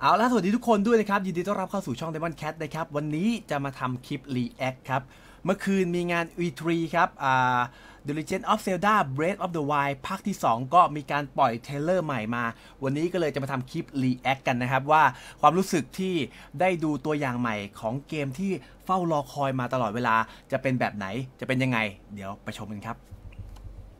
เอาล่ะสวัสดีทุกคนด้วยนะครับ ยินดีต้อนรับเข้าสู่ช่อง Diamond Cat นะครับ วันนี้จะมาทำคลิป React ครับ เมื่อคืนมีงาน E3 ครับอ่า The Legend of Zelda Breath of the Wild ภาคที่ 2 ก็มีการปล่อยเทเลอร์ใหม่มา วันนี้ก็เลยจะมาทำคลิป React กันนะครับ ว่าความรู้สึกที่ได้ดูตัวอย่างใหม่ของเกมที่เฝ้ารอคอยมาตลอดเวลาจะเป็นแบบไหนจะเป็นยังไง เดี๋ยวไปชมกันครับ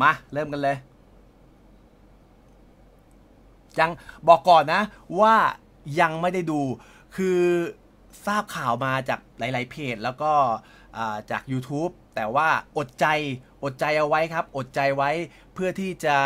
มาเริ่มกันเลยยังบอกก่อนนะว่า ยังไม่ได้ดู คือทราบข่าวมาจากหลาย ๆ เพจ แล้วก็จาก YouTube แต่ว่าอดใจอดใจเอาไว้ครับ อดใจไว้เพื่อที่จะ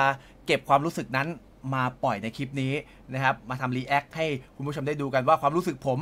เก็บความรู้สึกนั้นมาปล่อยในคลิปนี้นะครับ มาทำ react ให้คุณผู้ชมได้ดูกันว่าความรู้สึกผม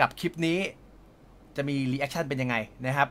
กับคลิปนี้จะมี reaction เป็นยังไงนะครับ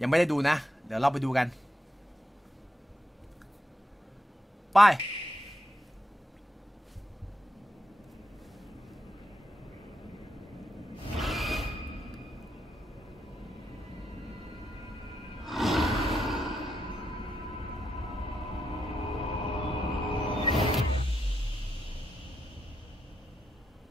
ยังไม่ได้ดูนะ เดี๋ยวเราไปดูกัน ไป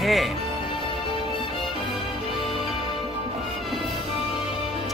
ท่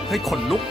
เฮ้ยขนลุก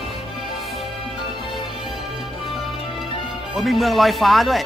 โอ้ยมีเมืองลอยฟ้าด้วย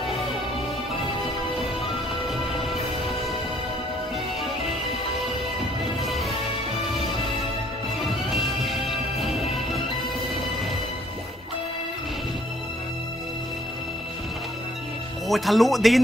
โอ้ยทะลุดิน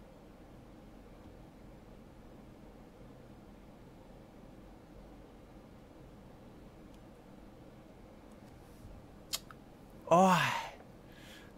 โอ้ย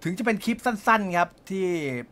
ถึงจะเป็นคลิปสั้นๆครับ ที่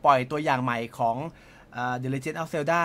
ปล่อยตัวอย่างใหม่ของเอ่อ The Legend of Zelda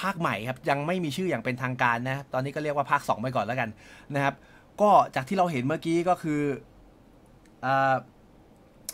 ภาคใหม่ครับ ยังไม่มีชื่ออย่างเป็นทางการนะ ตอนนี้ก็เรียกว่าภาค 2 ไปก่อนแล้วกันนะครับ ก็จากที่เราเห็นเมื่อกี้ก็คือเอ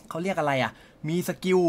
เขาเรียกอะไรอะ มี skill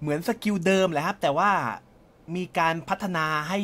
เหมือน skill เดิมแหละครับ แต่ว่ามีการพัฒนาให้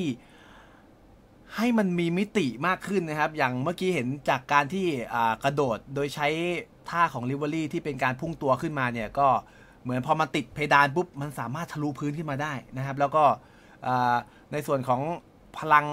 ให้มันมีมิติมากขึ้นนะครับ อย่างเมื่อกี้เห็นจากการที่กระโดดโดยใช้ท่าของลิเวอรี่ที่เป็นการพุ่งตัวขึ้นมาเนี่ยก็เหมือนพอมันติดเพดานปุ๊บมันสามารถทะลุพื้นขึ้นมาได้นะครับ แล้วก็ในส่วนของพลัง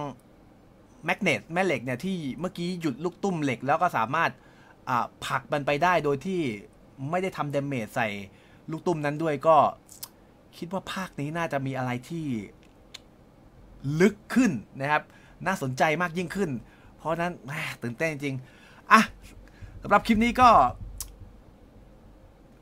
แมกเนตแม่เหล็กเนี่ยที่เมื่อกี้หยุดลูกตุ้มเหล็ก แล้วก็สามารถผลักมันไปได้โดยที่ไม่ได้ทำเดเมจใส่ลูกตุ้มนั้นด้วยก็คิดว่าภาคนี้น่าจะมีอะไรที่ลึกขึ้นนะครับ น่าสนใจมากยิ่งขึ้น เพราะนั้นตื่นเต้นจริงๆอะสำหรับคลิปนี้ก็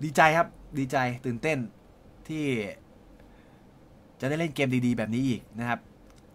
ดีใจครับ ดีใจตื่นเต้นที่ จะได้เล่นเกมดีๆ แบบนี้อีกนะครับ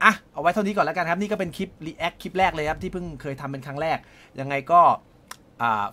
อะเอาไว้เท่านี้ก่อนแล้วกันครับ นี่ก็เป็นคลิปรีแอคคลิปแรกเลยครับ ที่เพิ่งเคยทำเป็นครั้งแรก ยังไงก็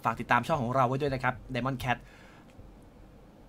ฝากติดตามช่องของเราไว้ด้วยนะครับ Diamond Cat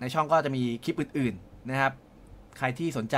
ในช่องก็จะมีคลิปอื่น ๆ นะครับ ใครที่สนใจ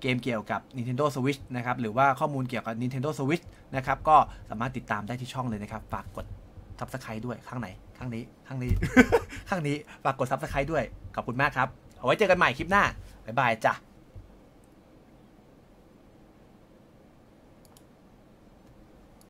เกมเกี่ยวกับ Nintendo Switch นะครับ หรือว่าข้อมูลเกี่ยวกับ Nintendo Switch นะครับ ก็สามารถติดตามได้ที่ช่องเลยนะครับ ฝากกด Subscribe ด้วย ข้างไหน ข้างนี้ ข้างนี้ ข้างนี้ ฝากกด Subscribe ด้วย ขอบคุณมากครับ เอาไว้เจอกันใหม่คลิปหน้า บ๊ายบายจ้ะ